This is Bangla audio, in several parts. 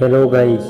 হ্যালো গাইস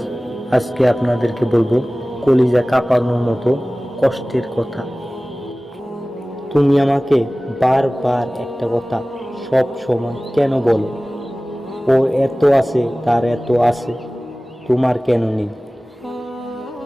আজকে আপনাদেরকে বলব, কলিজা কাঁপানোর মতো কষ্টের কথা। তুমি আমাকে বারবার একটা কথা সব সময় কেন বলো? ও এত আছে, তার এত আছে, তোমার কেন নেই?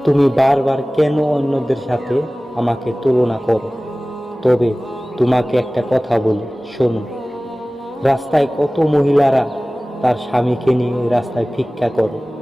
তুমি বারবার কেন অন্যদের সাথে আমাকে তুলনা করো? তবে তোমাকে একটা কথা বলি, শোনো। রাস্তায় কত মহিলারা তার স্বামীকে নিয়ে রাস্তায় ভিক্ষা করে।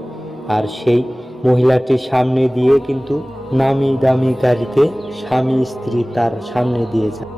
আর সেই মহিলাটির সামনে দিয়ে কিন্তু নামি দামি গাড়িতে স্বামী স্ত্রী তার সামনে দিয়ে যায়।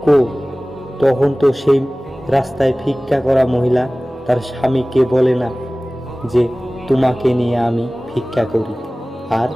কো, তখন তো সেই রাস্তায় ভিক্ষা করা মহিলা তার স্বামীকে বলে না যে তোমাকে নিয়ে আমি ভিক্ষা করি। আর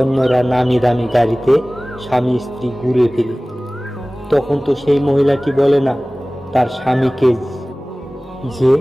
অন্যরা নামি দামি গাড়িতে স্বামী স্ত্রী ঘুরে ফেলে তখন তো সেই মহিলাটি বলে না তার স্বামীকে যে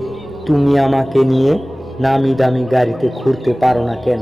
তুমি আমাকে নিয়ে নামি দামি গাড়িতে ঘুরতে পারো না কেন?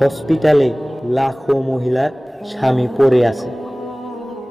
হসপিটালে লাখো মহিলার স্বামী পড়ে আছে।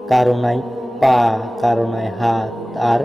কারও নাই পা, কারও নাই হাত, আর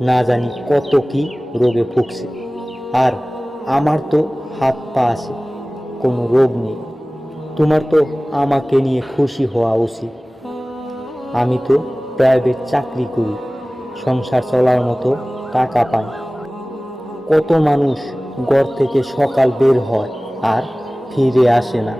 না জানি কত কি রোগে ভুগছে। আর আমার তো হাত পা আছে, কোনো রোগ নেই। তোমার তো আমাকে নিয়ে খুশি হওয়া উচিত। আমি তো প্রাইভেট চাকরি করি, সংসার চলার মতো টাকা পাই। কত মানুষ ঘর থেকে সকাল বের হয় আর ফিরে আসে না।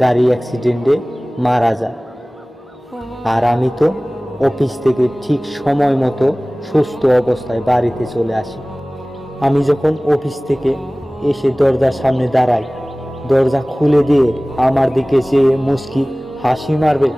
গাড়ি অ্যাক্সিডেন্টে মারা যায়। আর আমি তো অফিস থেকে ঠিক সময় মতো সুস্থ অবস্থায় বাড়িতে চলে আসি। আমি যখন অফিস থেকে এসে দরজার সামনে দাঁড়াই, দরজা খুলে দিয়ে আমার দিকে চেয়ে মুস্কি হাসি মারবে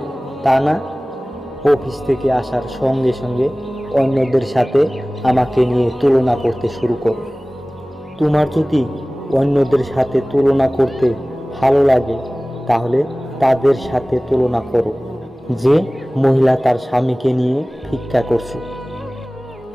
তা না অফিস থেকে আসার সঙ্গে সঙ্গে অন্যদের সাথে আমাকে নিয়ে তুলনা করতে শুরু করো। তোমার যদি অন্যদের সাথে তুলনা করতে ভালো লাগে, তাহলে তাদের সাথে তুলনা করো, যে মহিলা তার স্বামীকে নিয়ে ভিক্ষা করছে।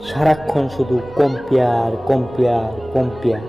সারাক্ষণ শুধু কম্পেয়ার কম্পেয়ার কম্পেয়ার,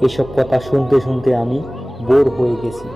এসব কথা শুনতে শুনতে আমি বোর হয়ে গেছি।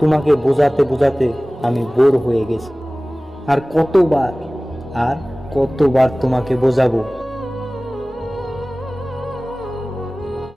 তোমাকে বোঝাতে বোঝাতে আমি বোর হয়ে গেছি। আর কতবার আর কতবার তোমাকে বোঝাবো?